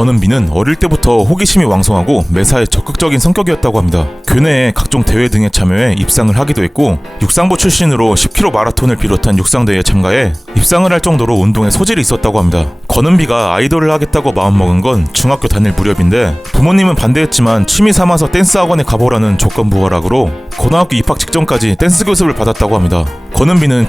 권은비는 어릴 때부터 호기심이 왕성하고 매사에 적극적인 성격이었다고 합니다. 교내에 각종 대회 등에 참여해 입상을 하기도 했고 육상부 출신으로 10km 마라톤을 비롯한 육상대회에 참가해 입상을 할 정도로 운동에 소질이 있었다고 합니다. 권은비가 아이돌을 하겠다고 마음먹은 건 중학교 다닐 무렵인데 부모님은 반대했지만 취미 삼아서 댄스 학원에 가보라는 조건부활학으로 고등학교 입학 직전까지 댄스 교습을 받았다고 합니다. 권은비는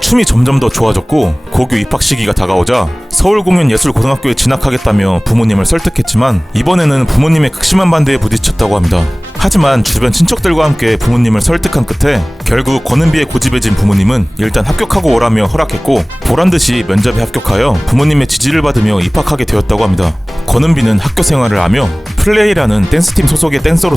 춤이 점점 더 좋아졌고 고교 입학 시기가 다가오자 서울공연예술고등학교에 진학하겠다며 부모님을 설득했지만 이번에는 부모님의 극심한 반대에 부딪혔다고 합니다. 하지만 주변 친척들과 함께 부모님을 설득한 끝에 결국 권은비의 고집에 진 부모님은 일단 합격하고 오라며 허락했고 보란듯이 면접에 합격하여 부모님의 지지를 받으며 입학하게 되었다고 합니다. 권은비는 학교 생활을 하며 플레이라는 댄스팀 소속의 댄서로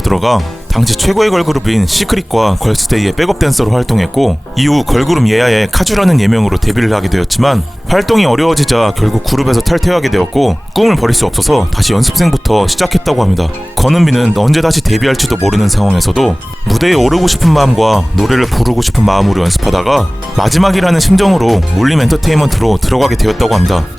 들어가 당시 최고의 걸그룹인 시크릿과 걸스데이의 백업 댄서로 활동했고 이후 걸그룹 예야의 카주라는 예명으로 데뷔를 하게 되었지만 활동이 어려워지자 결국 그룹에서 탈퇴하게 되었고 꿈을 버릴 수 없어서 다시 연습생부터 시작했다고 합니다. 권은비는 언제 다시 데뷔할지도 모르는 상황에서도 무대에 오르고 싶은 마음과 노래를 부르고 싶은 마음으로 연습하다가 마지막이라는 심정으로 울림 엔터테인먼트로 들어가게 되었다고 합니다.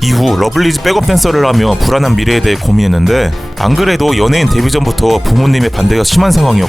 이후 러블리즈 백업 댄서를 하며 불안한 미래에 대해 고민했는데 안 그래도 연예인 데뷔 전부터 부모님의 반대가 심한 상황이었고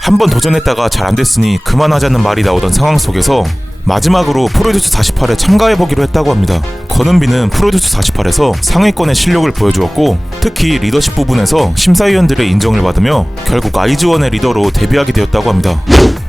한 번 도전했다가 잘 안 됐으니 그만하자는 말이 나오던 상황 속에서 마지막으로 프로듀스 48에 참가해보기로 했다고 합니다. 권은비는 프로듀스 48에서 상위권의 실력을 보여주었고 특히 리더십 부분에서 심사위원들의 인정을 받으며 결국 아이즈원의 리더로 데뷔하게 되었다고 합니다.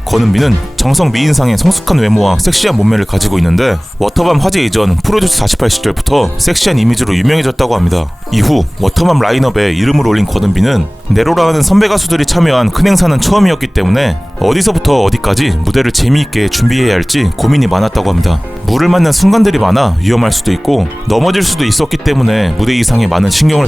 권은비는 정성 미인상의 성숙한 외모와 섹시한 몸매를 가지고 있는데 워터밤 화제 이전 프로듀스 48 시절부터 섹시한 이미지로 유명해졌다고 합니다. 이후 워터밤 라인업에 이름을 올린 권은비는 네로라는 선배 가수들이 참여한 큰 행사는 처음이었기 때문에 어디서부터 어디까지 무대를 재미있게 준비해야 할지 고민이 많았다고 합니다. 물을 맞는 순간들이 많아 위험할 수도 있고 넘어질 수도 있었기 때문에 무대 이상에 많은 신경을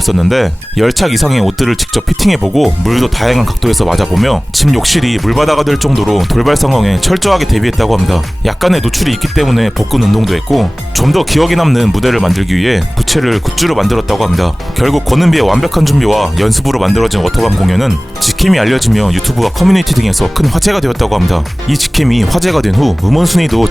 썼는데 열착 이상의 옷들을 직접 피팅해보고 물도 다양한 각도에서 맞아보며 집 욕실이 물바다가 될 정도로 돌발 상황에 철저하게 대비했다고 합니다. 약간의 노출이 있기 때문에 복근 운동도 했고 좀 더 기억에 남는 무대를 만들기 위해 부채를 굿즈로 만들었다고 합니다. 결국 권은비의 완벽한 준비와 연습으로 만들어진 워터밤 공연은 직캠이 알려지며 유튜브와 커뮤니티 등에서 큰 화제가 되었다고 합니다. 이 직캠이 화제가 된 후 음원 순위도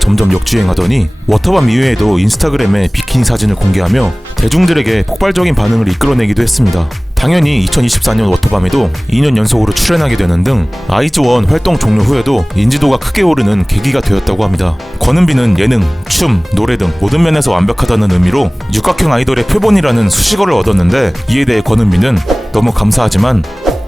점점 역주행하더니 워터밤 이후에도 인스타그램에 비키니 사진을 공개하며 대중들에게 폭발적인 반응을 이끌어내기도 했습니다. 당연히 2024년 워터밤에도 2년 연속으로 출연하게 되는 등 아이즈원 활동 종료 후에도 인지도가 크게 오르는 계기가 되었다고 합니다. 권은비는 예능, 춤, 노래 등 모든 면에서 완벽하다는 의미로 육각형 아이돌의 표본이라는 수식어를 얻었는데 이에 대해 권은비는 너무 감사하지만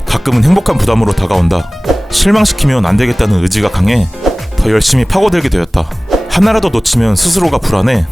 가끔은 행복한 부담으로 다가온다. 실망시키면 안 되겠다는 의지가 강해 더 열심히 파고들게 되었다. 하나라도 놓치면 스스로가 불안해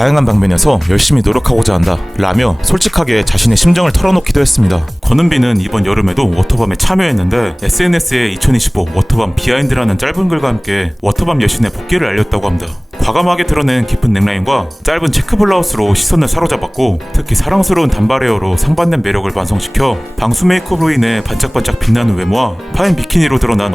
다양한 방면에서 열심히 노력하고자 한다. 라며 솔직하게 자신의 심정을 털어놓기도 했습니다. 권은비는 이번 여름에도 워터밤에 참여했는데 SNS에 2025 워터밤 비하인드라는 짧은 글과 함께 워터밤 여신의 복귀를 알렸다고 합니다. 과감하게 드러낸 깊은 넥라인과 짧은 체크 블라우스로 시선을 사로잡았고 특히 사랑스러운 단발 헤어로 상반된 매력을 완성시켜 방수 메이크업으로 인해 반짝반짝 빛나는 외모와 파인 비키니로 드러난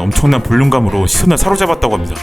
엄청난 볼륨감으로 시선을 사로잡았다고 합니다.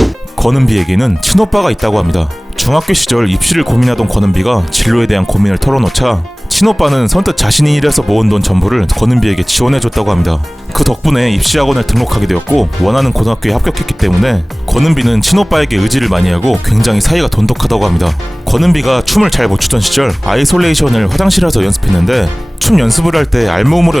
권은비에게는 친오빠가 있다고 합니다. 중학교 시절 입시를 고민하던 권은비가 진로에 대한 고민을 털어놓자 친오빠는 선뜻 자신이 일해서 모은 돈 전부를 권은비에게 지원해줬다고 합니다. 그 덕분에 입시학원을 등록하게 되었고 원하는 고등학교에 합격했기 때문에 권은비는 친오빠에게 의지를 많이 하고 굉장히 사이가 돈독하다고 합니다. 권은비가 춤을 잘 못 추던 시절 아이솔레이션을 화장실에서 연습했는데 춤 연습을 할 때 알몸으로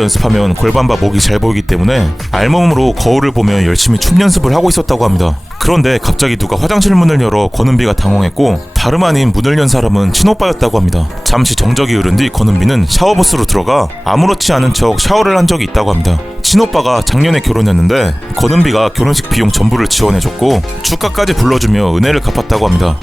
연습하면 골반과 목이 잘 보이기 때문에 알몸으로 거울을 보며 열심히 춤 연습을 하고 있었다고 합니다. 그런데 갑자기 누가 화장실 문을 열어 권은비가 당황했고 다름 아닌 문을 연 사람은 친오빠였다고 합니다. 잠시 정적이 흐른 뒤 권은비는 샤워부스로 들어가 아무렇지 않은 척 샤워를 한 적이 있다고 합니다. 친오빠가 작년에 결혼했는데 권은비가 결혼식 비용 전부를 지원해줬고 축가까지 불러주며 은혜를 갚았다고 합니다.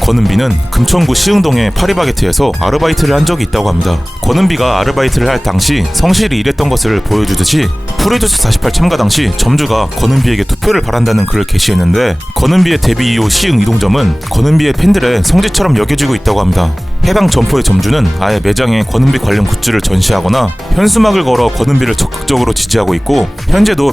권은비는 금천구 시흥동의 파리바게트에서 아르바이트를 한 적이 있다고 합니다. 권은비가 아르바이트를 할 당시 성실히 일했던 것을 보여주듯이 프로듀스 48 참가 당시 점주가 권은비에게 투표를 바란다는 글을 게시했는데 권은비의 데뷔 이후 시흥 이동점은 권은비의 팬들의 성지처럼 여겨지고 있다고 합니다. 해당 점포의 점주는 아예 매장에 권은비 관련 굿즈를 전시하거나 현수막을 걸어 권은비를 적극적으로 지지하고 있고 현재도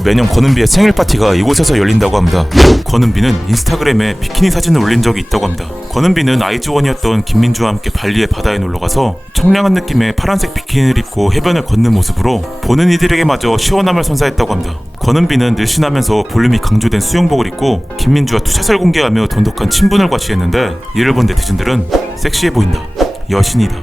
매년 권은비의 생일 파티가 이곳에서 열린다고 합니다. 권은비는 인스타그램에 비키니 사진을 올린 적이 있다고 합니다. 권은비는 아이즈원이었던 김민주와 함께 발리의 바다에 놀러가서 청량한 느낌의 파란색 비키니를 입고 해변을 걷는 모습으로 보는 이들에게마저 시원함을 선사했다고 합니다. 권은비는 늘씬하면서 볼륨이 강조된 수영복을 입고 김민주와 투샷을 공개하며 돈독한 친분을 과시했는데 이를 본 네티즌들은 섹시해 보인다. 여신이다.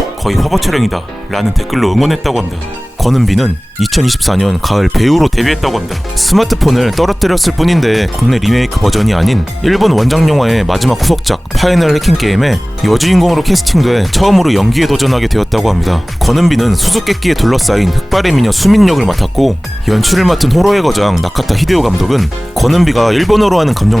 거의 화보 촬영이다. 라는 댓글로 응원했다고 합니다. 권은비는 2024년 가을 배우로 데뷔했다고 합니다. 스마트폰을 떨어뜨렸을 뿐인데 국내 리메이크 버전이 아닌 일본 원작 영화의 마지막 후속작 파이널 해킹 게임에 여주인공으로 캐스팅돼 처음으로 연기에 도전하게 되었다고 합니다. 권은비는 수수께끼에 둘러싸인 흑발의 미녀 수민 역을 맡았고 연출을 맡은 호러의 거장 나카타 히데오 감독은 권은비가 일본어로 하는 감정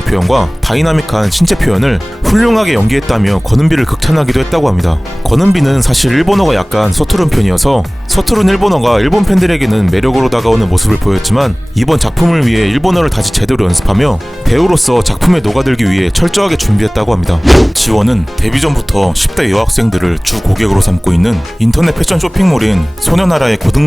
표현과 다이나믹한 신체 표현을 훌륭하게 연기했다며 권은비를 극찬하기도 했다고 합니다. 권은비는 사실 일본어가 약간 서투른 편이어서 서투른 일본어가 일본 팬들에게는 매력으로 다가오는 모습을 보였지만 이번 작품을 위해 일본어를 다시 제대로 연습하며 배우로서 작품에 녹아들기 위해 철저하게 준비했다고 합니다. 지원은 데뷔 전 부터 10대 여학생들을 주 고객으로 삼고 있는 인터넷 패션 쇼핑몰인 소녀나라의 고등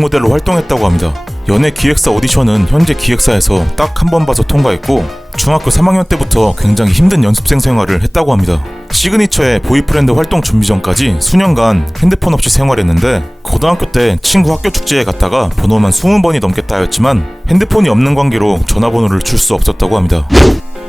모델로 활동했다고 합니다. 연예 기획사 오디션은 현재 기획사에서 딱 한 번 봐서 통과했고 중학교 3학년 때부터 굉장히 힘든 연습생 생활을 했다고 합니다. 시그니처의 보이프렌드 활동 준비 전까지 수년간 핸드폰 없이 생활했는데 고등학교 때 친구 학교 축제에 갔다가 번호만 20번이 넘게 따였지만 핸드폰이 없는 관계로 전화번호를 줄 수 없었다고 합니다.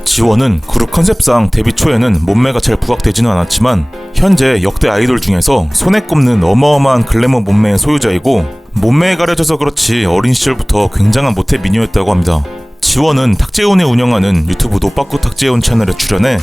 지원은 그룹 컨셉상 데뷔 초에는 몸매가 잘 부각되지는 않았지만 현재 역대 아이돌 중에서 손에 꼽는 어마어마한 글래머 몸매의 소유자이고 몸매에 가려져서 그렇지 어린 시절부터 굉장한 모태 미녀였다고 합니다. 지원은 탁재훈이 운영하는 유튜브 노빠꾸 탁재훈 채널에 출연해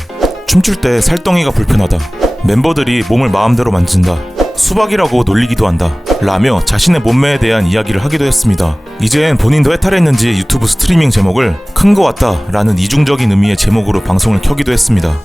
춤출 때 살덩이가 불편하다. 멤버들이 몸을 마음대로 만진다. 수박이라고 놀리기도 한다. 라며 자신의 몸매에 대한 이야기를 하기도 했습니다. 이젠 본인도 해탈했는지 유튜브 스트리밍 제목을 큰 거 같다 라는 이중적인 의미의 제목으로 방송을 켜기도 했습니다.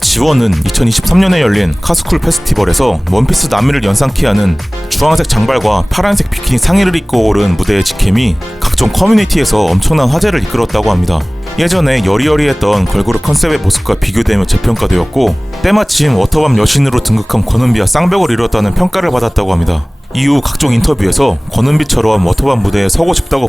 지원은 2023년에 열린 카스쿨 페스티벌에서 원피스 남미를 연상케 하는 주황색 장발과 파란색 비키니 상의를 입고 오른 무대의 직캠이 각종 커뮤니티에서 엄청난 화제를 이끌었다고 합니다. 예전에 여리여리했던 걸그룹 컨셉의 모습과 비교되며 재평가되었고 때마침 워터밤 여신으로 등극한 권은비와 쌍벽을 이뤘다는 평가를 받았다고 합니다. 이후 각종 인터뷰에서 권은비처럼 워터밤 무대에 서고 싶다고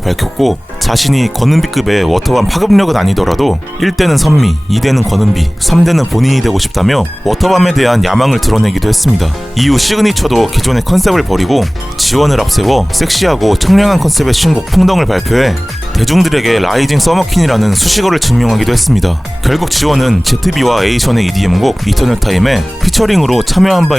밝혔고 자신이 권은비급의 워터밤 파급력은 아니더라도 1대는 선미, 2대는 권은비, 3대는 본인이 되고 싶다며 워터밤에 대한 야망을 드러내기도 했습니다. 이후 시그니처도 기존의 컨셉을 버리고 지원을 앞세워 섹시하고 청량한 컨셉의 신곡 풍덩을 발표해 대중들에게 라이징 서머퀸이라는 수식어를 증명하기도 했습니다. 결국 지원은 제트비와 에이션의 EDM곡 이터널 타임에 피처링으로 참여한 바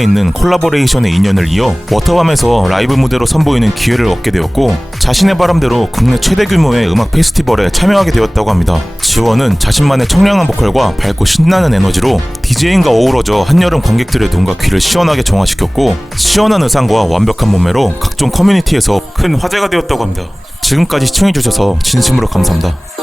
있는 콜라보레이션의 인연을 이어 워터밤에서 라이브 무대로 선보이는 기회를 얻게 되었고 자신의 바람대로 국내 최대 규모의 음악 페스티벌에 참여하게 되었다고 합니다. 지원은 자신만의 청량한 보컬과 밝고 신나는 에너지로 DJ인과 어우러져 한여름 관객들의 눈과 귀를 시원하게 정화시켰고 시원한 의상과 완벽한 몸매로 각종 커뮤니티에서 큰 화제가 되었다고 합니다. 지금까지 시청해주셔서 진심으로 감사합니다.